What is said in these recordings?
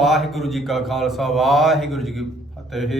ਵਾਹਿਗੁਰੂ ਜੀ ਕਾ ਖਾਲਸਾ, ਵਾਹਿਗੁਰੂ ਜੀ ਕੀ ਫਤਿਹ।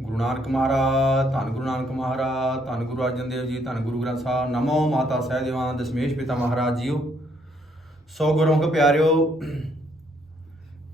ਗੁਰੂ ਨਾਨਕ ਮਹਾਰਾਜ, ਧੰਨ ਗੁਰੂ ਨਾਨਕ ਮਹਾਰਾਜ, ਧੰਨ ਗੁਰੂ ਅਰਜਨ ਦੇਵ ਜੀ, ਧੰਨ ਗੁਰੂ ਗ੍ਰੰਥ ਸਾਹਿਬ, ਨਮੋ ਮਾਤਾ ਸਹਿਦੇਵਾਂ ਦਸ਼ਮੇਸ਼ ਪਿਤਾ ਮਹਾਰਾਜ ਜੀਓ। ਸੋ ਗੁਰਮੁਖ ਪਿਆਰਿਓ,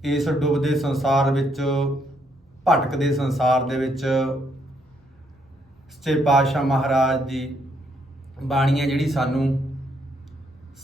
ਇਸ ਡੁੱਬਦੇ ਸੰਸਾਰ ਵਿੱਚ, ਭਟਕਦੇ ਸੰਸਾਰ ਦੇ ਵਿੱਚ, ਸੱਚੇ ਪਾਤਸ਼ਾਹ ਮਹਾਰਾਜ ਦੀ ਬਾਣੀ ਹੈ ਜਿਹੜੀ ਸਾਨੂੰ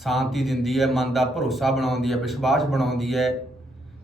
ਸ਼ਾਂਤੀ ਦਿੰਦੀ ਹੈ, ਮਨ ਦਾ ਭਰੋਸਾ ਬਣਾਉਂਦੀ ਹੈ, ਵਿਸ਼ਵਾਸ ਬਣਾਉਂਦੀ ਹੈ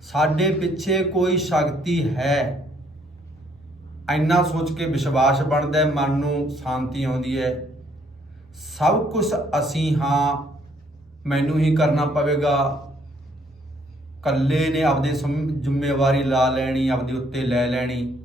ਸਾਡੇ ਪਿੱਛੇ ਕੋਈ ਸ਼ਕਤੀ ਹੈ। ਇੰਨਾ ਸੋਚ ਕੇ ਵਿਸ਼ਵਾਸ ਬਣਦਾ ਹੈ, ਮਨ ਨੂੰ ਸ਼ਾਂਤੀ ਆਉਂਦੀ ਹੈ। ਸਭ ਕੁਝ ਅਸੀਂ ਹਾਂ, ਮੈਨੂੰ ਹੀ ਕਰਨਾ ਪਵੇਗਾ। ਕੱਲੇ ਨੇ ਆਪਦੇ ਸਮ- ਜ਼ਿੰਮੇਵਾਰੀ ਲਾ ਲੈਣੀ, ਆਪਦੇ ਉੱਤੇ ਲੈ ਲੈਣੀ।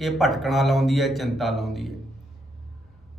ਇਹ ਭਟਕਣਾ ਲਾਉਂਦੀ ਹੈ, ਚਿੰਤਾ ਲਾਉਂਦੀ ਹੈ।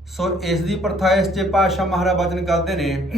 ਸੋ ਇਸ ਦੀ ਪ੍ਰਥਾ ਇਸ ਚ ਪਾਸ਼ਾ ਮਹਾਰਾਜ ਬਚਨ ਕਰਦੇ ਨੇ।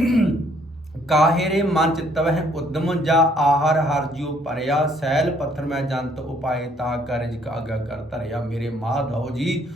ਕਾਹੇਰੇ ਮਨ ਚਿਤਵਹਿ ਉਦਮ ਜਾ ਆਹਰ ਹਰ ਜਿਉ ਭਰਿਆ, ਸੈਲ ਪੱਥਰ ਮੈਂ ਜੰਤ ਉਪਾਏ ਤਾ ਕਰਜ ਕਾਗਾ ਕਰ ਧਰਿਆ। ਮੇਰੇ ਮਾਧਵ ਜੀ,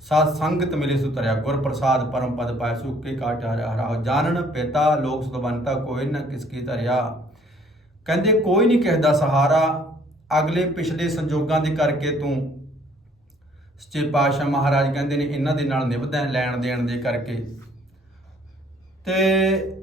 ਸਾਧ ਸੰਗਤ ਮਿਲੇ ਸੁਤਰਿਆ ਗੁਰ ਪ੍ਰਸਾਦ ਪਰਮ ਪਦ ਪਾਇ ਸੁਕੇ ਕਾਟ ਹਰਾਉ ਜਾਣਨ ਪਿਤਾ ਲੋਕ ਸੁਤਵੰਤਾ ਕੋਈ ਨਾ ਕਿਸ ਕੀ ਧਰਿਆ। ਕਹਿੰਦੇ ਕੋਈ ਨਹੀਂ ਕਿਸੇ ਦਾ ਸਹਾਰਾ, ਅਗਲੇ ਪਿਛਲੇ ਸੰਜੋਗਾਂ ਦੇ ਕਰਕੇ ਤੂੰ ਸੱਚੇ ਪਾਤਸ਼ਾਹ ਮਹਾਰਾਜ ਕਹਿੰਦੇ ਨੇ, ਇਹਨਾਂ ਦੇ ਨਾਲ ਨਿਭਦਾ ਲੈਣ ਦੇਣ ਦੇ ਕਰਕੇ। ਤੇ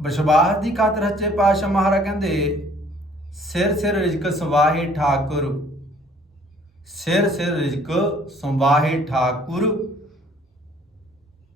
ਵਿਸ਼ਵਾਸ ਦੀ ਖਾਤਰ ਸੱਚੇ ਪਾਤਸ਼ਾਹ ਮਹਾਰਾਜ ਕਹਿੰਦੇ, ਸਿਰ ਸਿਰ ਰਿਜਕ ਸਵਾਹੇ ਠਾਕੁਰ। ਸਿਰ ਸਿਰ ਰਿਜਕ ਸੰਵਾਹੇ ਠਾਕੁਰ।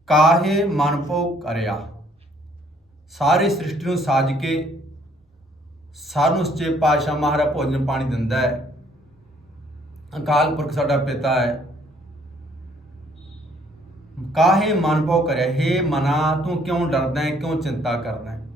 ਕਾਹੇ ਮਨ ਪੋ ਕਰਿਆ। ਸਾਰੇ ਸ੍ਰਿਸ਼ਟੀ ਨੂੰ ਸਾਜ ਕੇ ਸਾਨੂੰ ਸੱਚੇ ਪਾਤਸ਼ਾਹ ਮਹਾਰਾਜ ਭੋਜਨ ਪਾਣੀ ਦਿੰਦਾ ਹੈ। ਅਕਾਲ ਪੁਰਖ ਸਾਡਾ ਪਿਤਾ ਹੈ। ਕਾਹੇ ਮਨ ਪਉ ਕਰਿਆ? ਹੇ ਮਨਾ, ਤੂੰ ਕਿਉਂ ਡਰਦਾ ਹੈ? ਕਿਉਂ ਚਿੰਤਾ ਕਰਦਾ ਹੈ?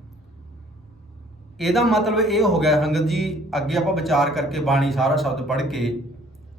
ਇਹਦਾ ਮਤਲਬ ਇਹ ਹੋ ਗਿਆ ਹੰਗਤ ਜੀ, ਅੱਗੇ ਆਪਾਂ ਵਿਚਾਰ ਕਰਕੇ ਬਾਣੀ ਸਾਰਾ ਸ਼ਬਦ ਪੜ੍ਹ ਕੇ,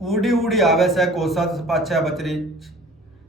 ਊੜੀ ਊੜੀ ਆਵੇ ਸੈ ਕੋਸਾ ਤਿਸ ਪਾਛੈ ਬਚਰੇ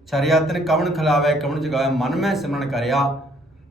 ਛਰਿਆਤਨ ਕਵਣ ਖਲਾਵੇ, ਕਵਣ ਜਗਾਵੇ, ਮਨ ਮੈਂ ਸਿਮਰਨ ਕਰਿਆ,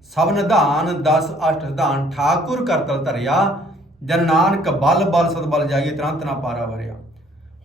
ਸਭ ਨਿਧਾਨ 10 8 ਨਿਧਾਨ ਠਾਕੁਰ ਕਰਤਲ ਧਰਿਆ, ਜਨ ਨਾਨਕ ਬਲ ਬਲ ਸਦ ਬਲ ਜਾਈਏ ਤੁਰੰਤ ਨਾ ਪਾਰਾ ਵਰਿਆ।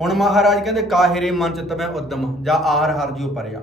ਹੁਣ ਮਹਾਰਾਜ ਕਹਿੰਦੇ ਕਾਹਿਰੇ ਮਨ ਚਿਤ ਮੈਂ ਉਦਮ, ਜਾਂ ਆਹਰ ਹਰ ਜਿਉ ਪਰਿਆ।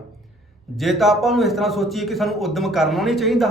ਜੇ ਤਾਂ ਆਪਾਂ ਨੂੰ ਇਸ ਤਰ੍ਹਾਂ ਸੋਚੀਏ ਕਿ ਸਾਨੂੰ ਉਦਮ ਕਰਨਾ ਨਹੀਂ ਚਾਹੀਦਾ,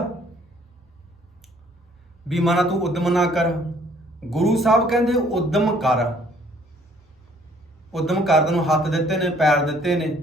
ਵੀ ਮਨਾ ਤੂੰ ਉਦਮ ਨਾ ਕਰ। ਗੁਰੂ ਸਾਹਿਬ ਕਹਿੰਦੇ, ਉਦਮ ਕਰ। ਉਦਮ ਕਰਨ ਨੂੰ ਹੱਥ ਦਿੱਤੇ ਨੇ, ਪੈਰ ਦਿੱਤੇ ਨੇ।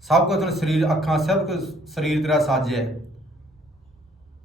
ਸਭ ਕੁਝ ਤੈਨੂੰ ਸਰੀਰ, ਅੱਖਾਂ, ਸਭ ਕੁਝ ਸਰੀਰ ਤੇਰਾ ਸਾਜਿਆ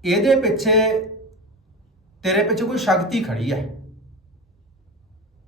ਇਹਦੇ ਪਿੱਛੇ ਤੇਰੇ ਪਿੱਛੇ ਕੋਈ ਸ਼ਕਤੀ ਖੜੀ ਹੈ।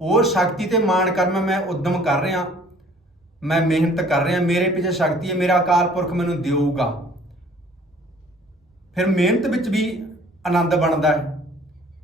ਉਹ ਸ਼ਕਤੀ ਤੇ ਮਾਣ ਕਰ ਮੈਂ ਮੈਂ ਉਦਮ ਕਰ ਰਿਹਾ। ਮੈਂ ਮਿਹਨਤ ਕਰ ਰਿਹਾ, ਮੇਰੇ ਪਿੱਛੇ ਸ਼ਕਤੀ ਹੈ, ਮੇਰਾ ਅਕਾਲ ਪੁਰਖ ਮੈਨੂੰ ਦੇਊਗਾ। ਫਿਰ ਮਿਹਨਤ ਵਿੱਚ ਵੀ ਆਨੰਦ ਬਣਦਾ ਹੈ।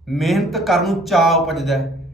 ਮਿਹਨਤ ਕਰਨ ਨੂੰ ਚਾਅ ਉਪਜਦਾ ਹੈ।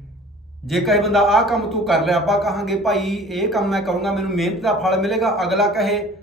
ਜੇ ਕਹੇ ਬੰਦਾ, ਆਹ ਕੰਮ ਤੂੰ ਕਰ ਲਿਆ ਆਪਾਂ ਕਹਾਂਗੇ, ਭਾਈ, ਇਹ ਕੰਮ ਮੈਂ ਕਰੂੰਗਾ, ਮੈਨੂੰ ਮਿਹਨਤ ਦਾ ਫਲ ਮਿਲੇਗਾ। ਅਗਲਾ ਕਹੇ,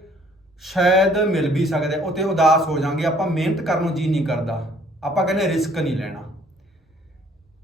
ਸ਼ਾਇਦ ਮਿਲ ਵੀ ਸਕਦਾ ਹੈ। ਉਦਾਸ ਹੋ ਜਾਾਂਗੇ ਆਪਾਂ ਮਿਹਨਤ ਕਰਨ ਨੂੰ ਜੀ ਨਹੀਂ ਕਰਦਾ। ਆਪਾਂ ਕਹਿੰਦੇ ਰਿਸਕ ਨਹੀਂ ਲੈਣਾ।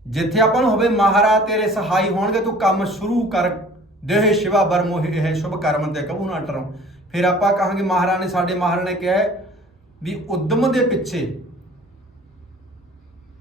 ਜਿੱਥੇ ਆਪਾਂ ਨੂੰ ਹੋਵੇ, ਮਹਾਰਾਜ, ਤੇਰੇ ਸਹਾਈ ਹੋਣਗੇ, ਤੂੰ ਕੰਮ ਸ਼ੁਰੂ ਕਰ ਦੇਹ ਸ਼ਿਵਾ ਬਰਮੋਹ ਇਹ ਸ਼ੁਭ ਕਰਮ ਤੇ ਕਬੂ ਨਾ ਟਰੋ ਫਿਰ ਆਪਾਂ ਕਹਾਂਗੇ, ਮਹਾਰਾਜ ਨੇ ਸਾਡੇ ਮਹਾਰਾਜ ਨੇ ਕਿਹਾ ਵੀ ਉਦਮ ਦੇ ਪਿੱਛੇ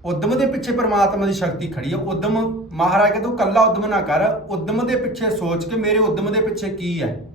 ਉਦਮ ਦੇ ਪਿੱਛੇ ਪਰਮਾਤਮਾ ਦੀ ਸ਼ਕਤੀ ਖੜੀ ਹੈ ਉਦਮ ਮਹਾਰਾਜ ਕਹਿੰਦੇ, ਤੂੰ ਕੱਲਾ ਉਦਮ ਨਾ ਕਰ। ਉਦਮ ਦੇ ਪਿੱਛੇ ਸੋਚ ਕੇ ਮੇਰੇ ਉਦਮ ਦੇ ਪਿੱਛੇ ਕੀ ਹੈ?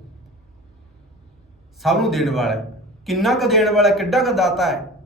ਸਭ ਨੂੰ ਦੇਣ ਵਾਲਾ ਕਿੰਨਾ ਕੁ ਦੇਣ ਵਾਲਾ ਕਿੱਡਾ ਕੁ ਦਾਤਾ ਹੈ?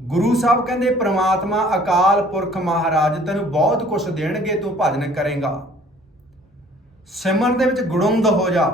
ਗੁਰੂ ਸਾਹਿਬ ਕਹਿੰਦੇ, ਪ੍ਰਮਾਤਮਾ ਅਕਾਲ ਪੁਰਖ ਮਹਾਰਾਜ ਤੈਨੂੰ ਬਹੁਤ ਕੁਝ ਦੇਣਗੇ, ਤੂੰ ਭਜਨ ਕਰੇਗਾ। ਸਿਮਰਨ ਦੇ ਵਿੱਚ ਗੁਣੁੰਦ ਹੋ ਜਾ।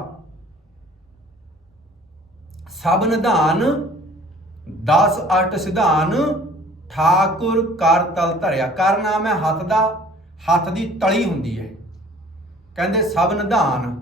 ਸਭ ਨਿਧਾਨ 10 8 ਸਿਧਾਨ, ਠਾਕੁਰ ਕਰ ਤਲ ਧਰਿਆ। ਕਰ ਨਾਮ ਹੈ ਹੱਥ ਦਾ, ਹੱਥ ਦੀ ਤਲੀ ਹੁੰਦੀ ਹੈ। ਕਹਿੰਦੇ ਸਭ ਨਿਧਾਨ,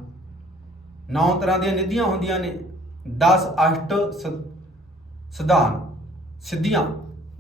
ਨੌ ਤਰ੍ਹਾਂ ਦੀਆਂ ਨਿਧੀਆਂ ਹੁੰਦੀਆਂ ਨੇ। 10 8 ਸਿਧਾਨ, ਸਿੱਧੀਆਂ।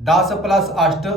10 ਪਲੱਸ 8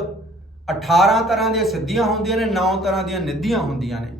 18 ਤਰ੍ਹਾਂ ਦੀਆਂ ਸਿੱਧੀਆਂ ਹੁੰਦੀਆਂ ਨੇ 9 ਤਰ੍ਹਾਂ ਦੀਆਂ ਨਿਧੀਆਂ ਹੁੰਦੀਆਂ ਨੇ।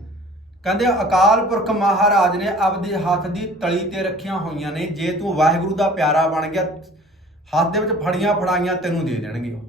ਕਹਿੰਦੇ ਅਕਾਲ ਪੁਰਖ ਮਹਾਰਾਜ ਨੇ ਆਪਦੇ ਹੱਥ ਦੀ ਤਲੀ ਤੇ ਰੱਖੀਆਂ ਹੋਈਆਂ ਨੇ, ਜੇ ਤੂੰ ਵਾਹਿਗੁਰੂ ਦਾ ਪਿਆਰਾ ਬਣ ਗਿਆ, ਹੱਥ ਦੇ ਵਿੱਚ ਫੜੀਆਂ ਫੜਾਈਆਂ ਤੈਨੂੰ ਦੇ ਦੇਣਗੇ ਉਹ।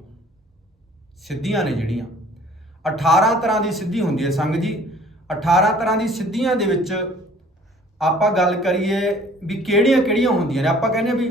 ਸਿੱਧੀਆਂ ਨੇ ਜਿਹੜੀਆਂ। 18 ਤਰ੍ਹਾਂ ਦੀ ਸਿੱਧੀ ਹੁੰਦੀ ਹੈ ਸੰਗ ਜੀ। 18 ਤਰ੍ਹਾਂ ਦੀ ਸਿੱਧੀਆਂ ਦੇ ਵਿੱਚ ਆਪਾਂ ਗੱਲ ਕਰੀਏ ਵੀ ਕਿਹੜੀਆਂ ਕਿਹੜੀਆਂ ਹੁੰਦੀਆਂ ਨੇ। ਆਪਾਂ ਕਹਿੰਦੇ ਵੀ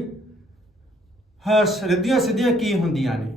ਹਾਂ ਰਿੱਧੀਆਂ ਸਿੱਧੀਆਂ ਕੀ ਹੁੰਦੀਆਂ ਨੇ?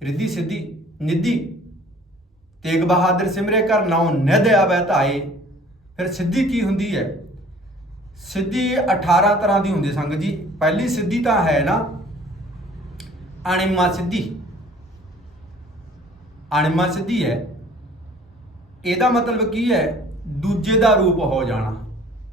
ਰਿੱਧੀ ਸਿੱਧੀ, ਨਿੱਧੀ। ਤੇਗ ਬਹਾਦਰ ਸਿਮਰੇ ਕਰ ਨਾਉ ਨਿਧ ਆਵੈ ਧਾਏ। ਫਿਰ ਸਿੱਧੀ ਕੀ ਹੁੰਦੀ ਹੈ? ਸਿੱਧੀ 18 ਤਰ੍ਹਾਂ ਦੀ ਹੁੰਦੀ ਸੰਗਤ ਜੀ। ਪਹਿਲੀ ਸਿੱਧੀ ਤਾਂ ਹੈ ਨਾ, ਅਣਿਮਾ ਸਿੱਧੀ। ਅਣਿਮਾ ਸਿੱਧੀ ਹੈ। ਇਹਦਾ ਮਤਲਬ ਕੀ ਹੈ? ਦੂਜੇ ਦਾ ਰੂਪ ਹੋ ਜਾਣਾ।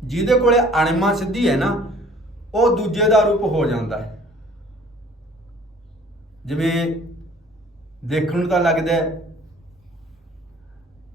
ਜਿਹਦੇ ਕੋਲੇ ਅਣਿਮਾ ਸਿੱਧੀ ਹੈ ਨਾ, ਉਹ ਦੂਜੇ ਦਾ ਰੂਪ ਹੋ ਜਾਂਦਾ ਹੈ। ਜਿਵੇਂ ਦੇਖਣ ਨੂੰ ਤਾਂ ਲੱਗਦਾ ਹੈ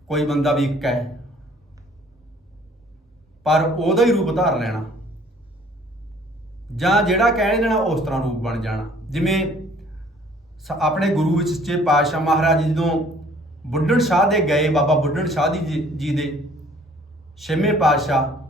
ਕੋਈ ਬੰਦਾ ਵੀ ਇੱਕ ਹੈ। ਪਰ ਉਹਦਾ ਹੀ ਰੂਪ ਧਾਰ ਲੈਣਾ। ਜਾਂ ਜਿਹੜਾ ਕਹਿਣੇ ਦੇਣਾ, ਉਸ ਤਰ੍ਹਾਂ ਰੂਪ ਬਣ ਜਾਣਾ। ਜਿਵੇਂ ਸ- ਆਪਣੇ ਗੁਰੂ ਵਿੱਚ ਸੱਚੇ ਪਾਤਸ਼ਾਹ ਮਹਾਰਾਜ ਜਦੋਂ ਬੁੱਢਣ ਸ਼ਾਹ ਦੇ ਗਏ, ਬਾਬਾ ਬੁੱਢਣ ਸ਼ਾਹ ਦੀ ਜੀ- ਦੇ ਛੇਵੇਂ ਪਾਤਸ਼ਾਹ।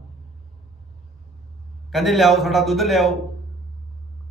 ਕਹਿੰਦੇ, ਲਿਆਓ ਸਾਡਾ ਦੁੱਧ, ਲਿਆਓ।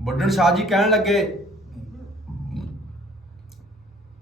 ਬੁੱਢਣ ਸ਼ਾਹ ਜੀ ਕਹਿਣ ਲੱਗੇ,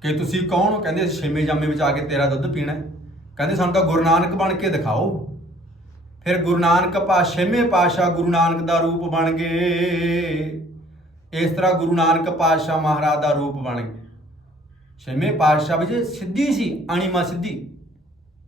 ਕਿ ਤੁਸੀਂ ਕੌਣ ਹੋ? ਕਹਿੰਦੇ ਛੇਵੇਂ ਜਾਮੇ ਵਿੱਚ ਆ ਕੇ ਤੇਰਾ ਦੁੱਧ ਪੀਣਾ ਹੈ। ਕਹਿੰਦੇ ਸਾਨੂੰ ਤਾਂ ਗੁਰੂ ਨਾਨਕ ਬਣ ਕੇ ਦਿਖਾਓ। ਫਿਰ ਗੁਰੂ ਨਾਨਕ ਪਾ ਛੇਵੇਂ ਪਾਤਸ਼ਾਹ ਗੁਰੂ ਨਾਨਕ ਦਾ ਰੂਪ ਬਣ ਗਏ। ਇਸ ਤਰ੍ਹਾਂ ਗੁਰੂ ਨਾਨਕ ਪਾਤਸ਼ਾਹ ਮਹਾਰਾਜ ਦਾ ਰੂਪ ਬਣ ਗਏ। ਛੇਵੇਂ ਪਾਤਸ਼ਾਹ ਵਿੱਚ ਸਿੱਧੀ ਸੀ ਅਣੀਮਾ ਸਿੱਧੀ,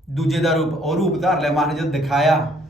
ਦੂਜੇ ਦਾ ਰੂਪ ਉਹ ਰੂਪ ਧਾਰ ਲਿਆ, ਮਹਾਰਾਜ ਜਦ ਦਿਖਾਇਆ,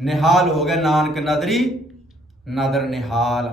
ਨਿਹਾਲ ਹੋ ਗਿਆ ਨਾਨਕ ਨਦਰੀ, ਨਦਰ ਨਿਹਾਲ।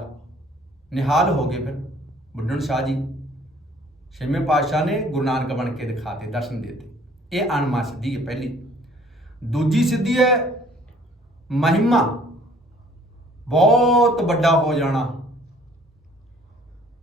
ਨਿਹਾਲ ਹੋ ਗਏ ਫਿਰ, ਬੁੱਢਣ ਸ਼ਾਹ ਜੀ। ਛੇਵੇਂ ਪਾਤਸ਼ਾਹ ਨੇ ਗੁਰੂ ਨਾਨਕ ਬਣ ਕੇ ਦਿਖਾਤੇ ਦਰਸ਼ਨ ਦਿੱਤੇ। ਇਹ ਅਣਮਾ ਸਿੱਧੀ ਹੈ ਪਹਿਲੀ। ਦੂਜੀ ਸਿੱਧੀ ਹੈ ਮਹਿਮਾ। ਬਹੁਤ ਵੱਡਾ ਹੋ ਜਾਣਾ।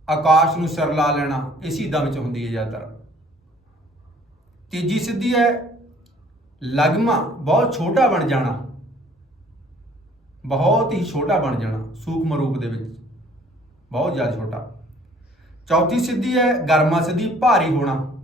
ਆਕਾਸ਼ ਨੂੰ ਸਿਰ ਲਾ ਲੈਣਾ, ਇਹ ਸ਼ਹੀਦਾਂ ਵਿੱਚ ਹੁੰਦੀ ਹੈ ਜ਼ਿਆਦਾਤਰ। ਤੀਜੀ ਸਿੱਧੀ ਹੈ ਲਗਮਾ, ਬਹੁਤ ਛੋਟਾ ਬਣ ਜਾਣਾ। ਬਹੁਤ ਹੀ ਛੋਟਾ ਬਣ ਜਾਣਾ, ਸੂਖਮ ਰੂਪ ਦੇ ਵਿੱਚ। ਬਹੁਤ ਜ਼ਿਆਦਾ ਛੋਟਾ। ਚੌਥੀ ਸਿੱਧੀ ਹੈ ਗਰਮਾ ਸਿੱਧੀ, ਭਾਰੀ ਹੋਣਾ।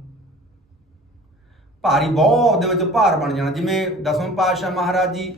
ਭਾਰੀ, ਬਹੁਤ ਦੇ ਵਿੱਚ ਭਾਰ ਬਣ ਜਾਣਾ। ਜਿਵੇਂ ਦਸਵੇਂ ਪਾਤਸ਼ਾਹ ਮਹਾਰਾਜ ਜੀ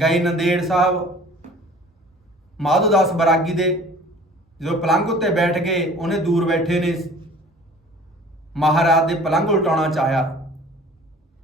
ਗਏ ਨੰਦੇੜ ਸਾਹਿਬ ਮਾਧੋ ਦਾਸ ਬਰਾਗੀ ਦੇ, ਜਦੋਂ ਪਲੰਘ ਉੱਤੇ ਬੈਠ ਗਏ, ਉਹਨੇ ਦੂਰ ਬੈਠੇ ਨੇ। ਮਹਾਰਾਜ ਦੇ ਪਲੰਘ ਉਲਟਾਉਣਾ ਚਾਹਿਆ।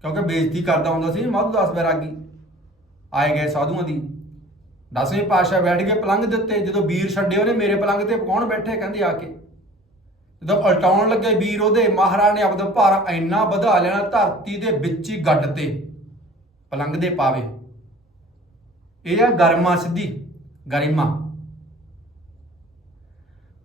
ਕਿਉਂਕਿ ਬੇਇੱਜ਼ਤੀ ਕਰਦਾ ਹੁੰਦਾ ਸੀ ਮਾਧੋ ਦਾਸ ਬੈਰਾਗੀ। ਆਏ ਗਏ ਸਾਧੂਆਂ ਦੀ। ਦਸਵੇਂ ਪਾਤਸ਼ਾਹ ਬੈਠ ਕੇ ਪਲੰਘ ਦੇ ਉੱਤੇ। ਜਦੋਂ ਵੀਰ ਛੱਡੇ ਉਹਨੇ ਮੇਰੇ ਪਲੰਘ ਤੇ ਕੌਣ ਬੈਠੇ ਕਹਿੰਦੇ ਆ ਕੇ। ਜਦੋਂ ਉਲਟਾਉਣ ਲੱਗੇ ਵੀਰ ਉਹਦੇ, ਮਹਾਰਾਜ ਨੇ ਆਪਦਾ ਭਾਰ ਇੰਨਾ ਵਧਾ ਲੈਣਾ ਧਰਤੀ ਦੇ ਵਿੱਚ ਹੀ ਗੱਡ ਤੇ, ਪਲੰਘ ਦੇ ਪਾਵੇ। ਇਹ ਆ ਗਰਮਾ ਸਿੱਧੀ, ਗਰਿਮਾ।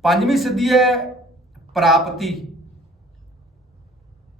ਪੰਜਵੀਂ ਸਿੱਧੀ ਹੈ ਪ੍ਰਾਪਤੀ।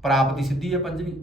ਪ੍ਰਾਪਤੀ ਸਿੱਧੀ ਹੈ ਪੰਜਵੀਂ।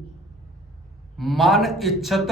ਮਨ ਇੱਛਤ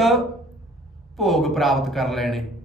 ਭੋਗ ਪ੍ਰਾਪਤ ਕਰ ਲੈਣੇ।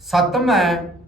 ਸਤਮ ਹੈ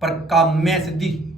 ਪ੍ਰਕਾਮਿਆ ਸਿੱਧੀ।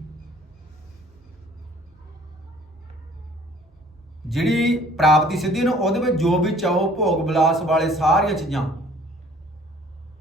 ਜਿਹੜੀ ਪ੍ਰਾਪਤੀ ਸਿੱਧੀ ਨੂੰ, ਉਹਦੇ ਵਿੱਚ ਜੋ ਵੀ ਚਾਹੋ ਭੋਗ ਵਿਲਾਸ ਵਾਲੇ ਸਾਰੀਆਂ ਚੀਜ਼ਾਂ।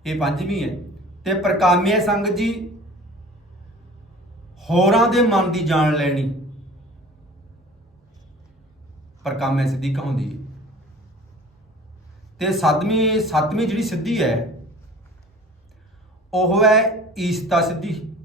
ਇਹ ਪੰਜਵੀਂ ਹੈ। ਤੇ ਪ੍ਰਕਾਮਿਆ ਸੰਗਤ ਜੀ, ਹੋਰਾਂ ਦੇ ਮਨ ਦੀ ਜਾਣ ਲੈਣੀ। ਪ੍ਰਕਾਮਿਆ ਸਿੱਧੀ ਕਹਾਉਂਦੀ ਹੈ? ਤੇ ਸੱਤਵੀਂ ਸੱਤਵੀਂ ਜਿਹੜੀ ਸਿੱਧੀ ਹੈ, ਉਹ ਹੈ ਈਸਤਾ ਸਿੱਧੀ।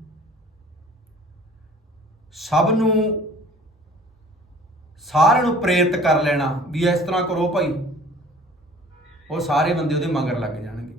ਸਭ ਨੂੰ ਸਾਰਿਆਂ ਨੂੰ ਪ੍ਰੇਰਿਤ ਕਰ ਲੈਣਾ ਵੀ ਇਸ ਤਰ੍ਹਾਂ ਕਰੋ ਭਾਈ। ਉਹ ਸਾਰੇ ਬੰਦੇ ਉਹਦੇ ਮਗਰ ਲੱਗ ਜਾਣਗੇ।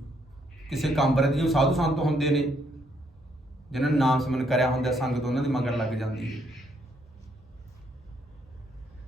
ਕਿਸੇ ਕੰਬਰ ਦੀ ਉਹ ਸਾਧੂ ਸੰਤ ਹੁੰਦੇ ਨੇ ਜਿਨ੍ਹਾਂ ਨੇ ਨਾਮ ਸਿਮਰਨ ਕਰਿਆ ਹੁੰਦਾ, ਸੰਗਤ ਉਹਨਾਂ ਦੇ ਮਗਰ ਲੱਗ ਜਾਂਦੀ ਹੈ।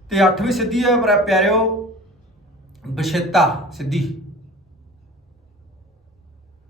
ਤੇ ਅੱਠਵੀਂ ਸਿੱਧੀ ਹੈ, ਪਰ ਪਿਆਰਿਓ, ਬਸ਼ਿੱਤਾ ਸਿੱਧੀ।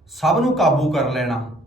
ਸਭ ਨੂੰ ਕਾਬੂ ਕਰ ਲੈਣਾ।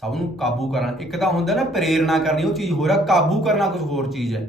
ਸਭ ਨੂੰ ਕਾਬੂ ਕਰਨਾ ਇੱਕ ਤਾਂ ਹੁੰਦਾ ਨਾ ਪ੍ਰੇਰਣਾ ਕਰਨੀ, ਉਹ ਚੀਜ਼ ਹੋਰ ਆ, ਕਾਬੂ ਕਰਨਾ ਕੁਝ ਹੋਰ ਚੀਜ਼ ਹੈ।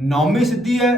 ਨੌਵੀਂ ਸਿੱਧੀ ਹੈ,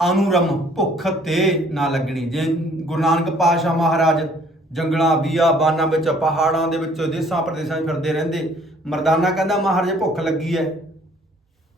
ਅਨੁਰਮ ਭੁੱਖ ਤੇ ਨਾ ਲੱਗਣੀ। ਜੇ ਗੁਰੂ ਨਾਨਕ ਪਾਤਸ਼ਾਹ ਮਹਾਰਾਜ ਜੰਗਲਾਂ ਬਾਨਾਂ ਵਿੱਚ, ਪਹਾੜਾਂ ਦੇ ਵਿੱਚ, ਦੇਸਾਂ ਪ੍ਰਦੇਸਾਂ 'ਚ ਫਿਰਦੇ ਰਹਿੰਦੇ, ਮਰਦਾਨਾ ਕਹਿੰਦਾ, ਮਹਾਰਾਜ, ਭੁੱਖ ਲੱਗੀ ਹੈ।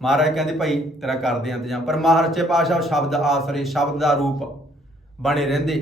ਮਹਾਰਾਜ ਕਹਿੰਦੇ, ਭਾਈ, ਤੇਰਾ ਕਰਦੇ ਆਂ ਜਾਂ ਪਰ ਮਹਾਰਾਜ ਚੇ ਪਾਤਸ਼ਾਹ ਸ਼ਬਦ ਆਸਰੇ, ਸ਼ਬਦ ਦਾ ਰੂਪ ਬਣੇ ਰਹਿੰਦੇ।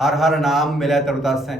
ਹਰ ਹਰ ਨਾਮ ਮਿਲਿਆ ਤਰਦਾਸੈਂ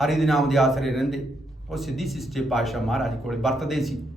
ਹਰੀ ਦੇ ਨਾਮ ਦੇ ਆਸਰੇ ਰਹਿੰਦੇ। ਉਹ ਸਿੱਧੀ ਸਿਸਟੇ ਪਾਤਸ਼ਾਹ ਮਹਾਰਾਜ ਕੋਲੇ ਵਰਤਦੇ ਸੀ।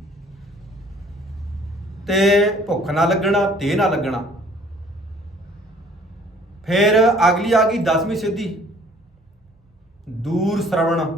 ਤੇ ਭੁੱਖ ਨਾ ਲੱਗਣਾ ਤੇ ਨਾ ਲੱਗਣਾ। ਫਿਰ ਅਗਲੀ ਆ ਗਈ 10ਵੀਂ ਸਿੱਧੀ। ਦੂਰ ਸ਼ਰਵਣ।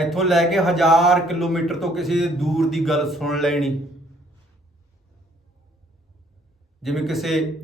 ਇੱਥੋਂ ਲੈ ਕੇ ਹਜ਼ਾਰ ਕਿਲੋਮੀਟਰ ਤੋਂ ਕਿਸੇ ਦੂਰ ਦੀ ਗੱਲ ਸੁਣ ਲੈਣੀ। ਜਿਵੇਂ ਕਿਸੇ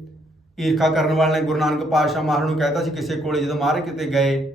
ਈਰਖਾ ਕਰਨ ਵਾਲੇ ਨੇ ਗੁਰੂ ਨਾਨਕ ਪਾਤਸ਼ਾਹ ਮਹਾਰਾਜ ਨੂੰ ਕਹਿਤਾ ਸੀ, ਕਿਸੇ ਕੋਲੇ ਜਦੋਂ ਮਹਾਰਾਜ ਕਿਤੇ ਗਏ,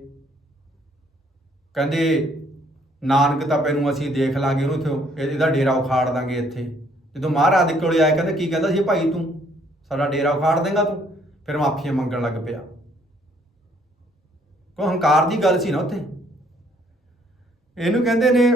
ਕਹਿੰਦੇ, ਨਾਨਕ ਤਾਂ ਪੈਨੂੰ ਅਸੀਂ ਦੇਖ ਲਾਂਗੇ ਉਹਨੂੰ ਇੱਥੇ ਇਹਦਾ ਡੇਰਾ ਉਖਾੜ ਦਾਂਗੇ ਇੱਥੇ। ਜਦੋਂ ਮਹਾਰਾਜ ਦੇ ਕੋਲੇ ਆਏ ਕਹਿੰਦਾ, ਕੀ ਕਹਿੰਦਾ ਸੀ ਭਾਈ ਤੂੰ? ਸਾਡਾ ਡੇਰਾ ਉਖਾੜ ਦੇਂਗਾ ਤੂੰ? ਫਿਰ ਮਾਫੀਆਂ ਮੰਗਣ ਲੱਗ ਪਿਆ। ਕੋ ਹੰਕਾਰ ਦੀ ਗੱਲ ਸੀ ਨਾ ਉੱਥੇ। ਇਹਨੂੰ ਕਹਿੰਦੇ ਨੇ,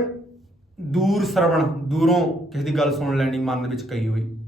ਦੂਰ ਸਰਵਣ, ਦੂਰੋਂ ਕਿਸੇ ਦੀ ਗੱਲ ਸੁਣ ਲੈਣੀ, ਮਨ ਵਿੱਚ ਕਈ ਹੋਈ।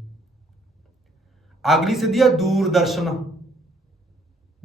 ਅਗਲੀ ਸਿੱਧੀ ਹੈ ਦੂਰਦਰਸ਼ਨ।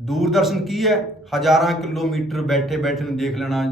ਦੂਰਦਰਸ਼ਨ ਕੀ ਹੈ? ਹਜ਼ਾਰਾਂ ਕਿਲੋਮੀਟਰ ਬੈਠੇ ਬੈਠੇ ਨੂੰ ਦੇਖ ਲੈਣਾ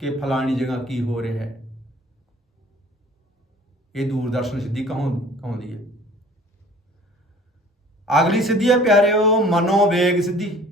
ਕਿ ਫਲਾਣੀ ਜਗ੍ਹਾ ਕੀ ਹੋ ਰਿਹਾ ਹੈ। ਇਹ ਦੂਰਦਰਸ਼ਨ ਸਿੱਧੀ ਕਹੋਂ ਕਹਾਉਂਦੀ ਹੈ? ਅਗਲੀ ਸਿੱਧੀ ਹੈ ਪਿਆਰਿਓ, ਮਨੋਵੇਗ ਸਿੱਧੀ।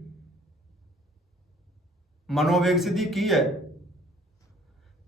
ਮਨੋਵੇਗ ਸਿੱਧੀ ਕੀ ਹੈ?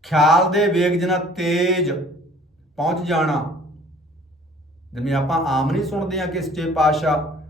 ਖਿਆਲ ਦੇ ਵੇਗ ਜਨਾ ਤੇਜ਼ ਪਹੁੰਚ ਜਾਣਾ ਜਿਵੇਂ ਆਪਾਂ ਆਮ ਨਹੀਂ ਸੁਣਦੇ ਆ ਕਿ ਸੱਚੇ ਪਾਤਸ਼ਾਹ,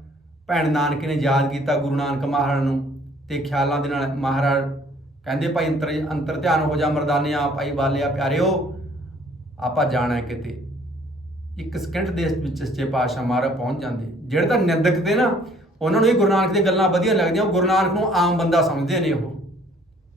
ਭੈਣ ਨਾਨਕ ਨੇ ਯਾਦ ਕੀਤਾ ਗੁਰੂ ਨਾਨਕ ਮਹਾਰਾਜ ਨੂੰ ਤੇ ਖਿਆਲਾਂ ਦੇ ਨਾਲ ਮਹਾਰਾਜ ਕਹਿੰਦੇ ਭਾਈ ਅੰਤਰ ਅੰਤਰ ਧਿਆਨ ਹੋ ਜਾ ਮਰਦਾਨਿਆ, ਭਾਈ ਬਾਲਿਆ ਪਿਆਰਿਓ, ਆਪਾਂ ਜਾਣਾ ਕਿਤੇ। ਇੱਕ ਸਕਿੰਟ ਦੇ ਵਿੱਚ ਸੱਚੇ ਪਾਤਸ਼ਾਹ ਮਹਾਰਾਜ ਪਹੁੰਚ ਜਾਂਦੇ। ਜਿਹੜੇ ਤਾਂ ਨਿੰਦਕ ਤੇ ਨਾ, ਉਹਨਾਂ ਨੂੰ ਹੀ ਗੁਰੂ ਨਾਨਕ ਦੀਆਂ ਗੱਲਾਂ ਵਧੀਆ ਲੱਗਦੀਆਂ, ਉਹ ਗੁਰੂ ਨਾਨਕ ਨੂੰ ਆਮ ਬੰਦਾ ਸਮਝਦੇ ਨੇ ਉਹ।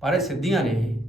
ਪਰ ਇਹ ਸਿੱਧੀਆਂ ਨੇ ਇਹ।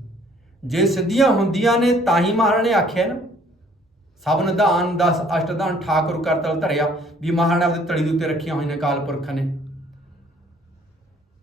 ਜੇ ਸਿੱਧੀਆਂ ਹੁੰਦੀਆਂ ਨੇ, ਤਾਂ ਹੀ ਮਹਾਰਾਜ ਨੇ ਆਖਿਆ ਨਾ ਸਭ ਨਿਧਾਨ 10 ਅਸ਼ਟਦਾਨ ਠਾਕੁਰ ਕਰਤਲ ਧਰਿਆ, ਵੀ ਮਹਾਰਾਜ ਆਪਦੇ ਤੜੀ ਦੇ ਉੱਤੇ ਰੱਖੀਆਂ ਹੋਈਆਂ ਨੇ ਕਾਲ ਪੁਰਖ ਨੇ।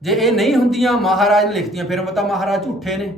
ਜੇ ਇਹ ਨਹੀਂ ਹੁੰਦੀਆਂ, ਮਹਾਰਾਜ ਨੇ ਲਿਖਤੀਆਂ, ਫਿਰ ਪਤਾ ਮਹਾਰਾਜ ਝੂਠੇ ਨੇ।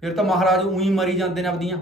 ਫਿਰ ਤਾਂ ਮਹਾਰਾਜ ਉਹੀ ਮਰੀ ਜਾਂਦੇ ਨੇ ਆਪਦੀਆਂ।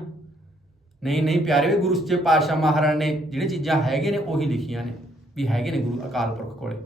ਨਹੀਂ ਨਹੀਂ ਪਿਆਰੇ, ਗੁਰੂ ਸੱਚੇ ਪਾਤਸ਼ਾਹ ਮਹਾਰਾਜ ਨੇ ਜਿਹੜੇ ਚੀਜ਼ਾਂ ਹੈਗੇ ਨੇ, ਉਹੀ ਲਿਖੀਆਂ ਨੇ, ਵੀ ਹੈਗੇ ਨੇ ਗੁਰੂ ਅਕਾਲ ਪੁਰਖ ਕੋਲੇ।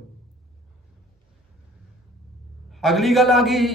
ਅਗਲੀ ਗੱਲ ਆ ਗਈ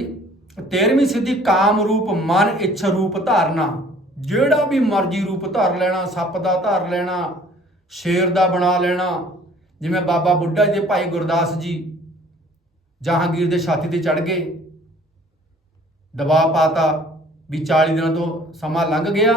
13ਵੀਂ ਸਿੱਧੀ ਕਾਮ ਰੂਪ ਮਨ ਇੱਛ ਰੂਪ ਧਾਰਨਾ। ਜਿਹੜਾ ਵੀ ਮਰਜ਼ੀ ਰੂਪ ਧਾਰ ਲੈਣਾ, ਸੱਪ ਦਾ ਧਾਰ ਲੈਣਾ, ਸ਼ੇਰ ਦਾ ਬਣਾ ਲੈਣਾ, ਜਿਵੇਂ ਬਾਬਾ ਬੁੱਢਾ ਜੀ ਦੇ ਭਾਈ ਗੁਰਦਾਸ ਜੀ ਜਹਾਂਗੀਰ ਦੇ ਛਾਤੀ ਤੇ ਚੜ ਗਏ ਦਬਾਅ ਪਾਤਾ ਵੀ 40 ਦਿਨਾਂ ਤੋਂ ਸਮਾਂ ਲੰਘ ਗਿਆ,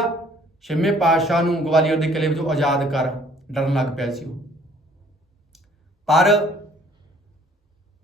ਛੇਵੇਂ ਪਾਤਸ਼ਾਹ ਨੂੰ ਗਵਾਲੀਅਰ ਦੇ ਕਿਲੇ ਵਿੱਚੋਂ ਆਜ਼ਾਦ ਕਰ ਡਰਨ ਲੱਗ ਪਿਆ ਸੀ ਉਹ। ਪਰ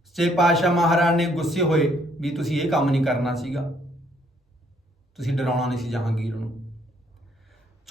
ਸੱਚੇ ਪਾਤਸ਼ਾਹ ਮਹਾਰਾਜ ਨੇ ਗੁੱਸੇ ਹੋਏ ਵੀ ਤੁਸੀਂ ਇਹ ਕੰਮ ਨਹੀਂ ਕਰਨਾ ਸੀਗਾ। ਤੁਸੀਂ ਡਰਾਉਣਾ ਨਹੀਂ ਸੀ ਜਹਾਂਗੀਰ ਨੂੰ।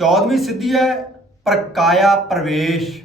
14ਵੀਂ ਸਿੱਧੀ ਹੈ, ਪ੍ਰਕਾਇਆ ਪ੍ਰਵੇਸ਼।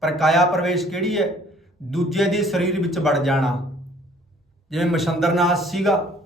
ਪ੍ਰਕਾਇਆ ਪ੍ਰਵੇਸ਼ ਕਿਹੜੀ ਹੈ? ਦੂਜੇ ਦੇ ਸਰੀਰ ਵਿੱਚ ਵੜ ਜਾਣਾ। ਜਿਵੇਂ ਮਛੰਦਰਨਾਥ ਸੀਗਾ,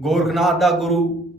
ਗੋਰਖਨਾਥ ਦਾ ਗੁਰੂ।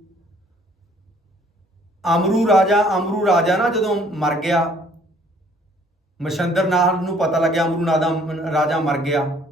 ਅਮਰੂ ਰਾਜਾ ਅਮਰੂ ਰਾਜਾ ਨਾ ਜਦੋਂ ਮਰ ਗਿਆ ਮਛੰਦਰਨਾਥ ਨੂੰ ਪਤਾ ਲੱਗਿਆ ਅਮਰੂ ਦਾ ਰਾਜਾ ਮਰ ਗਿਆ।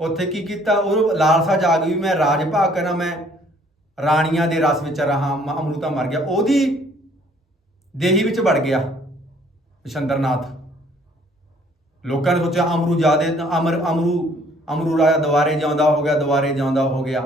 ਉੱਥੇ ਕੀ ਕੀਤਾ? ਉਹ ਲਾਲਸਾ ਜਾਗ ਵੀ ਮੈਂ ਰਾਜ ਭਾਗ ਕਰਾਂ ਮੈਂ ਰਾਣੀਆਂ ਦੇ ਰਸ ਵਿੱਚ ਰਹਾ, ਮ- ਅਮਰੂ ਤਾਂ ਮਰ ਗਿਆ। ਉਹਦੀ ਦੇਹੀ ਵਿੱਚ ਵੜ ਗਿਆ ਮਛੰਦਰਨਾਥ ਲੋਕਾਂ ਨੇ ਸੋਚਿਆ, ਅਮਰੂ ਜਿਆਦੇ, ਅਮਰ, ਅਮਰੂ ਅਮਰੂ ਰਾਜਾ ਦੁਬਾਰੇ ਜਿਉਂਦਾ ਹੋ ਗਿਆ ਦੁਬਾਰੇ ਜਾਂਦਾ ਹੋ ਗਿਆ।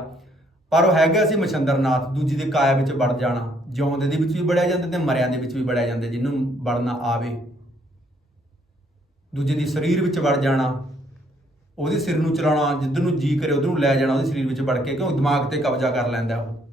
ਪਰ ਉਹ ਹੈਗਾ ਸੀ ਮਛੰਦਰਨਾਥ, ਦੂਜੀ ਦੇ ਕਾਇਆ ਵਿੱਚ ਵੜ ਜਾਣਾ। ਜਿਉਂਦੇ ਦੇ ਵਿੱਚ ਵੀ ਵੜਿਆ ਜਾਂਦਾ ਤੇ ਮਰਿਆਂ ਦੇ ਵਿੱਚ ਵੀ ਵੜਿਆ ਜਾਂਦਾ, ਜਿਹਨੂੰ ਵੜਨਾ ਆਵੇ। ਦੂਜੇ ਦੀ ਸਰੀਰ ਵਿੱਚ ਵੜ ਜਾਣਾ, ਉਹਦੇ ਸਿਰ ਨੂੰ ਚਲਾਉਣਾ, ਜਿੱਧਰ ਨੂੰ ਜੀ ਕਰੇ ਉਧਰ ਨੂੰ ਲੈ ਜਾਣਾ, ਉਹਦੇ ਸਰੀਰ ਵਿੱਚ ਵੜ ਕੇ, ਕਿਉਂ? ਦਿਮਾਗ ਤੇ ਕਬਜ਼ਾ ਕਰ ਲੈਂਦਾ ਉਹ।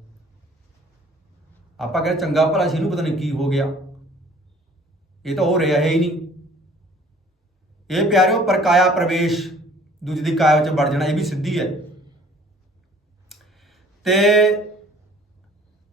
ਆਪਾਂ ਕਹਿੰਦੇ ਚੰਗਾ ਭਲਾ ਸੀ ਇਹਨੂੰ ਪਤਾ ਨਹੀਂ ਕੀ ਹੋ ਗਿਆ। ਇਹ ਤਾਂ ਹੋ ਰਿਹਾ ਹੈ ਹੀ ਨਹੀਂ। ਇਹ ਪਿਆਰਿਓ, ਪ੍ਰਕਾਇਆ ਪ੍ਰਵੇਸ਼, ਦੂਜੇ ਦੀ ਕਾਇਆ ਵਿੱਚ ਵੜ ਜਾਣਾ, ਇਹ ਵੀ ਸਿੱਧੀ ਹੈ। ਤੇ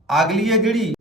ਅਗਲੀ ਹੈ ਜਿਹੜੀ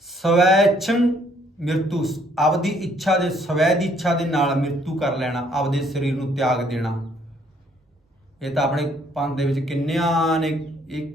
ਸਵੈਚਨ ਮ੍ਰਿਤੂ ਆਪਦੀ ਇੱਛਾ ਦੇ, ਸਵੈ ਦੀ ਇੱਛਾ ਦੇ ਨਾਲ ਮ੍ਰਿਤੂ ਕਰ ਲੈਣਾ, ਆਪਦੇ ਸਰੀਰ ਨੂੰ ਤਿਆਗ ਦੇਣਾ। ਇਹ ਤਾਂ ਆਪਣੇ ਪੰਥ ਦੇ ਵਿੱਚ ਕਿੰਨਿਆਂ ਨੇ, ਇਹ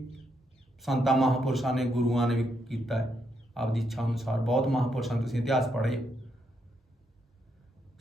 ਸੰਤਾਂ, ਮਹਾਪੁਰਸ਼ਾਂ ਨੇ, ਗੁਰੂਆਂ ਨੇ ਵੀ ਕੀਤਾ ਹੈ। ਆਪਦੀ ਇੱਛਾ ਅਨੁਸਾਰ ਬਹੁਤ ਮਹਾਪੁਰਸ਼ਾਂ ਤੁਸੀਂ ਇਤਿਹਾਸ ਪੜ੍ਹੇ।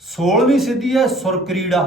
16ਵੀਂ ਸਿੱਧੀ ਹੈ ਸੁਰਕ੍ਰੀੜਾ,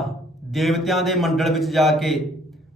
ਦੇਵਤਿਆਂ ਦੇ ਮੰਡਲ ਵਿੱਚ ਜਾ ਕੇ,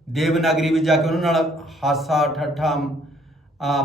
ਦੇਵਨਾਗਰੀ ਵਿੱਚ ਜਾ ਕੇ ਉਹਨਾਂ ਨਾਲ ਹਾਸਾ, ਠੱਠਾ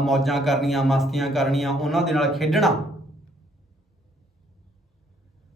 ਮੌਜਾਂ ਕਰਨੀਆਂ, ਮਸਤੀਆਂ ਕਰਨੀਆਂ, ਉਹਨਾਂ ਦੇ ਨਾਲ ਖੇਡਣਾ।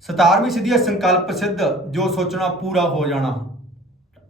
17ਵੀਂ ਸਿੱਧੀ ਹੈ ਸੰਕਲਪ ਸਿੱਧ ਜੋ ਸੋਚਣਾ ਪੂਰਾ ਹੋ ਜਾਣਾ।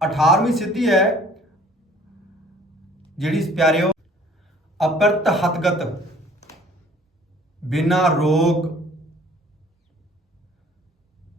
18ਵੀਂ ਸਿੱਧੀ ਹੈ ਜਿਹੜੀ ਪਿਆਰਿਓ ਅਪਰਤ ਹਤਗਤ ਬਿਨਾ ਰੋਗ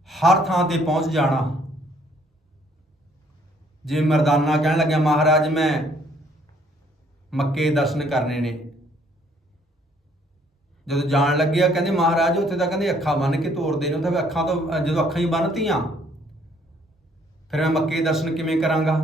ਹਰ ਥਾਂ ਤੇ ਪਹੁੰਚ ਜਾਣਾ। ਜੇ ਮਰਦਾਨਾ ਕਹਿਣ ਲੱਗਿਆ, ਮਹਾਰਾਜ, ਮੈਂ ਮੱਕੇ ਦਰਸ਼ਨ ਕਰਨੇ ਨੇ। ਜਦੋਂ ਜਾਣ ਲੱਗਿਆ, ਕਹਿੰਦੇ, ਮਹਾਰਾਜ, ਉੱਥੇ ਤਾਂ ਕਹਿੰਦੇ ਅੱਖਾਂ ਬੰਨ ਕੇ ਤੋਰਦੇ ਨੇ, ਉੱਥੇ ਅੱਖਾਂ ਤੋਂ ਜਦੋਂ ਅੱਖਾਂ ਹੀ ਬੰਨਤੀਆਂ ਫਿਰ ਮੈਂ ਮੱਕੇ ਦਰਸ਼ਨ ਕਿਵੇਂ ਕਰਾਂਗਾ?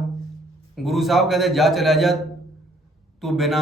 ਗੁਰੂ ਸਾਹਿਬ ਕਹਿੰਦੇ, ਜਾ ਚਲਿਆ ਜਾ, ਤੂੰ ਬਿਨਾ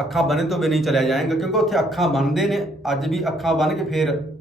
ਅੱਖਾਂ ਬੰਨੇ ਤੋਂ ਵੀ ਨਹੀਂ ਚਲਿਆ ਜਾਏਗਾ, ਕਿਉਂਕਿ ਉੱਥੇ ਅੱਖਾਂ ਬੰਨਦੇ ਨੇ, ਅੱਜ ਵੀ ਅੱਖਾਂ ਬੰਨ ਕੇ ਫੇਰ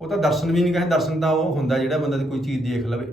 ਉਹ ਤਾਂ ਦਰਸ਼ਨ ਵੀ ਨਹੀਂ ਕਹਿੰਦੇ, ਦਰਸ਼ਨ ਤਾਂ ਉਹ ਹੁੰਦਾ ਜਿਹੜਾ ਬੰਦਾ ਕੋਈ ਚੀਜ਼ ਦੇਖ ਲਵੇ।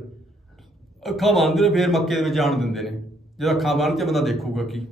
ਅੱਖਾਂ ਬੰਨਦੇ ਨੇ, ਫੇਰ ਮੱਕੇ ਦੇ ਵਿੱਚ ਜਾਣ ਦਿੰਦੇ ਨੇ। ਜਦੋਂ ਅੱਖਾਂ ਬੰਨ ਕੇ ਬੰਦਾ ਦੇਖੂਗਾ ਕੀ।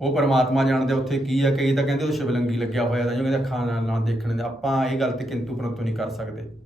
ਉਹ ਪਰਮਾਤਮਾ ਜਾਣਦੇ ਉੱਥੇ ਕੀ ਆ, ਕਈ ਤਾਂ ਕਹਿੰਦੇ ਉਹ ਸ਼ਿਵਲੰਗੀ ਲੱਗਿਆ ਹੋਇਆ ਤਾਂ ਜੋ ਕਹਿੰਦੇ ਅੱਖਾਂ ਨਾਲ ਨਾ ਦੇਖਣ ਦੇ ਆਪਾਂ ਇਹ ਗੱਲ ਤੇ ਕਿੰਤੂ ਪਰੰਤੂ ਨਹੀਂ ਕਰ ਸਕਦੇ।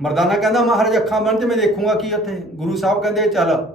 ਮਰਦਾਨਾ ਕਹਿੰਦਾ, ਮਹਾਰਾਜ, ਅੱਖਾਂ ਬੰਨ ਤੇ ਮੈਂ ਦੇਖੂੰਗਾ ਕੀ ਉੱਥੇ? ਗੁਰੂ ਸਾਹਿਬ ਕਹਿੰਦੇ, ਚੱਲ,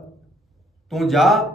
ਤੂੰ ਜਾ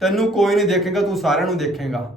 ਤੈਨੂੰ ਕੋਈ ਨਹੀਂ ਦੇਖੇਗਾ, ਤੂੰ ਸਾਰਿਆਂ ਨੂੰ ਦੇਖੇਗਾ।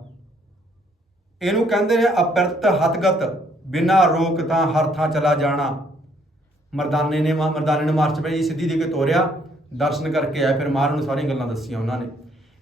ਇਹਨੂੰ ਕਹਿੰਦੇ ਨੇ ਅਪਰਤ ਹਤਗਤ, ਬਿਨਾ ਰੋਕ ਤਾਂ ਹਰ ਥਾਂ ਚਲਾ ਜਾਣਾ। ਮਰਦਾਨੇ ਨੇ ਮਾ- ਮਰਦਾਨੇ ਨੇ ਮਾਰਚ ਪਈ, ਸਿੱਧੀ ਦੇ ਕੇ ਤੋਰਿਆ, ਦਰਸ਼ਨ ਕਰਕੇ ਆਇਆ, ਫਿਰ ਮਹਾਰਾਜ ਨੂੰ ਸਾਰੀਆਂ ਗੱਲਾਂ ਦੱਸੀਆਂ ਉਹਨਾਂ ਨੇ।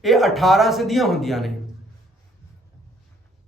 ਇਹ 18 ਸਿੱਧੀਆਂ ਹੁੰਦੀਆਂ ਨੇ।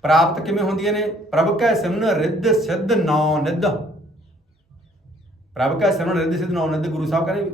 ਪ੍ਰਾਪਤ ਕਿਵੇਂ ਹੁੰਦੀਆਂ ਨੇ? ਪ੍ਰਭ ਕੈ ਸਿਮਨ ਰਿੱਧ ਸਿੱਧ ਨੌ ਨਿਧ। ਪ੍ਰਭ ਕੈ ਸਿਮਨ ਰਿੱਧ ਸਿੱਧ ਨੌ ਨਿਧ ਗੁਰੂ ਸਾਹਿਬ ਕਹਿੰਦੇ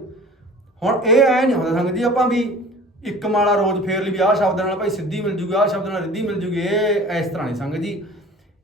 ਹੁਣ ਇਹ ਐ ਨਹੀਂ ਹੁੰਦਾ ਸੰਗਤ ਜੀ, ਆਪਾਂ ਵੀ ਇੱਕ ਮਾਲਾ ਰੋਜ਼ ਫੇਰ ਲਈ ਵੀ ਆਹ ਸ਼ਬਦ ਨਾਲ ਭਾਈ ਸਿੱਧੀ ਮਿਲ ਜੂਗੀ, ਆਹ ਸ਼ਬਦ ਨਾਲ ਰਿੱਧੀ ਮਿਲ ਜੂਗੀ, ਇਹ ਇਸ ਤਰ੍ਹਾਂ ਨਹੀਂ ਸੰਗਤ ਜੀ।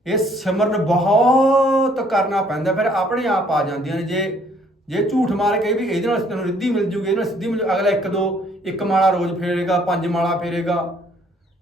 ਇਹ ਸਿਮਰਨ ਬਹੁਤ ਕਰਨਾ ਪੈਂਦਾ, ਫਿਰ ਆਪਣੇ ਆਪ ਆ ਜਾਂਦੀਆਂ ਨੇ ਜੇ ਜੇ ਝੂਠ ਮਾਰ ਕੇ ਵੀ ਇਹਦੇ ਨਾਲ ਤੈਨੂੰ ਰਿੱਧੀ ਮਿਲ ਜੂਗੀ, ਇਹਦੇ ਨਾਲ ਸਿੱਧੀ ਮਿਲ ਜੂ, ਅਗਲਾ ਇੱਕ ਦੋ, ਇੱਕ ਮਾਲਾ ਰੋਜ਼ ਫੇਰੇਗਾ, ਪੰਜ ਮਾਲਾ ਫੇਰੇਗਾ,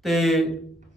ਤੇ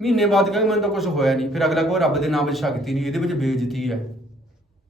ਮਹੀਨੇ ਬਾਅਦ ਕਹਿੰਦਾ ਮੈਨੂੰ ਤਾਂ ਕੁਝ ਹੋਇਆ ਨਹੀਂ, ਫਿਰ ਅਗਲਾ ਕਹੋ ਰੱਬ ਦੇ ਨਾਮ ਵਿੱਚ ਸ਼ਕਤੀ ਨਹੀਂ, ਇਹਦੇ ਵਿੱਚ ਬੇਇੱਜ਼ਤੀ ਹੈ,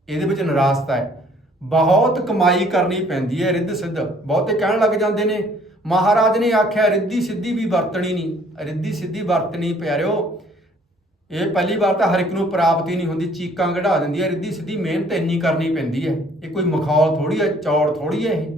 ਇਹਦੇ ਵਿੱਚ ਨਿਰਾਸਤਾ ਹੈ। ਬਹੁਤ ਕਮਾਈ ਕਰਨੀ ਪੈਂਦੀ ਹੈ ਰਿੱਧ ਸਿੱਧ ਬਹੁਤੇ ਕਹਿਣ ਲੱਗ ਜਾਂਦੇ ਨੇ ਮਹਾਰਾਜ ਨੇ ਆਖਿਆ, ਰਿੱਧੀ ਸਿੱਧੀ ਵੀ ਵਰਤਣੀ ਨਹੀਂ। ਰਿੱਧੀ ਸਿੱਧੀ ਵਰਤਣੀ ਪਿਆਰਿਓ, ਇਹ ਪਹਿਲੀ ਵਾਰ ਤਾਂ ਹਰ ਇੱਕ ਨੂੰ ਪ੍ਰਾਪਤੀ ਨਹੀਂ ਹੁੰਦੀ, ਚੀਕਾਂ ਕਢਾ ਦਿੰਦੀ ਹੈ। ਰਿੱਧੀ ਸਿੱਧੀ ਮਿਹਨਤ ਇੰਨੀ ਕਰਨੀ ਪੈਂਦੀ ਹੈ। ਇਹ ਕੋਈ ਮਖੌਲ ਥੋੜੀ ਹੈ, ਚੌੜ ਥੋੜੀ ਹੈ ਇਹ।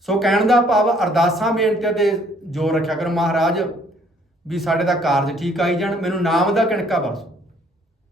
ਸੋ ਕਹਿਣ ਦਾ ਭਾਵ ਅਰਦਾਸਾਂ ਬੇਨਤੀਆਂ ਤੇ ਜ਼ੋਰ ਰੱਖਿਆ ਕਰ ਮਹਾਰਾਜ, ਵੀ ਸਾਡੇ ਦਾ ਕਾਰਜ ਠੀਕ ਆਈ ਜਾਣ। ਮੈਨੂੰ ਨਾਮ ਦਾ ਕਿਣਕਾ ਬਰਸੋ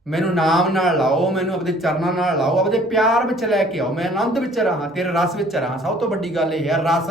ਮੈਨੂੰ ਨਾਮ ਨਾਲ ਲਾਓ, ਮੈਨੂੰ ਆਪਣੇ ਚਰਨਾਂ ਨਾਲ ਲਾਓ ਆਪਣੇ ਪਿਆਰ ਵਿੱਚ ਲੈ ਕੇ ਆਓ। ਮੈਂ ਆਨੰਦ ਵਿੱਚ ਰਹਾ, ਤੇਰੇ ਰਸ ਵਿੱਚ ਰਹਾ। ਸਭ ਤੋਂ ਵੱਡੀ ਗੱਲ ਇਹ ਹੈ, ਰਸ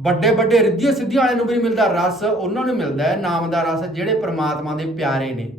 ਵੱਡੇ ਵੱਡੇ ਰਿੱਧੀਆਂ ਸਿੱਧੀਆਂ ਵਾਲਿਆਂ ਨੂੰ ਵੀ ਮਿਲਦਾ ਰਸ, ਉਹਨਾਂ ਨੂੰ ਮਿਲਦਾ ਹੈ ਨਾਮ ਦਾ ਰਸ, ਜਿਹੜੇ ਪ੍ਰਮਾਤਮਾ ਦੇ ਪਿਆਰੇ ਨੇ।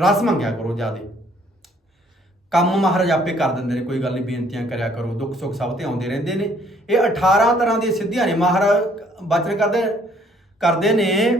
ਰਸ ਮੰਗਿਆ ਕਰੋ ਜਿਆਦੇ। ਕੰਮ ਮਹਾਰਾਜ ਆਪੇ ਕਰ ਦਿੰਦੇ ਨੇ, ਕੋਈ ਗੱਲ ਨਹੀਂ, ਬੇਨਤੀਆਂ ਕਰਿਆ ਕਰੋ, ਦੁੱਖ ਸੁੱਖ ਸਭ ਤੇ ਆਉਂਦੇ ਰਹਿੰਦੇ ਨੇ। ਇਹ 18 ਤਰ੍ਹਾਂ ਦੀਆਂ ਸਿੱਧੀਆਂ ਨੇ, ਮਹਾਰਾਜ ਬਚਨ ਕਰਦੇ ਕਰਦੇ ਨੇ,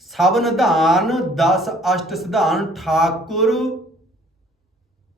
ਸਭ ਨਿਧਾਨ 10 ਅਸ਼ਟ ਸਿਧਾਨ ਠਾਕੁਰ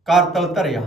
ਕਰਤਲ ਧਰਿਆ।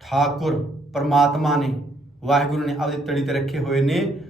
ਠਾਕੁਰ, ਪਰਮਾਤਮਾ ਨੇ, ਵਾਹਿਗੁਰੂ ਨੇ ਆਪਦੀ ਤੜੀ ਤੇ ਰੱਖੇ ਹੋਏ ਨੇ।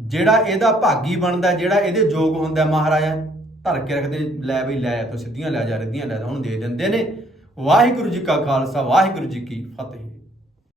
ਜਿਹੜਾ ਇਹਦਾ ਭਾਗੀ ਬਣਦਾ, ਜਿਹੜਾ ਇਹਦੇ ਯੋਗ ਹੁੰਦਾ ਮਹਾਰਾਜਾ, ਧਰ ਕੇ ਰੱਖਦੇ, ਲੈ ਬਈ, ਲੈ ਤੂੰ, ਸਿੱਧੀਆਂ ਲੈ ਜਾ, ਰਿੱਧੀਆਂ ਲੈ ਜਾ ਉਹਨੂੰ ਦੇ ਦਿੰਦੇ ਨੇ। ਵਾਹਿਗੁਰੂ ਜੀ ਕਾ ਖਾਲਸਾ, ਵਾਹਿਗੁਰੂ ਜੀ ਕੀ ਫਤਿਹ।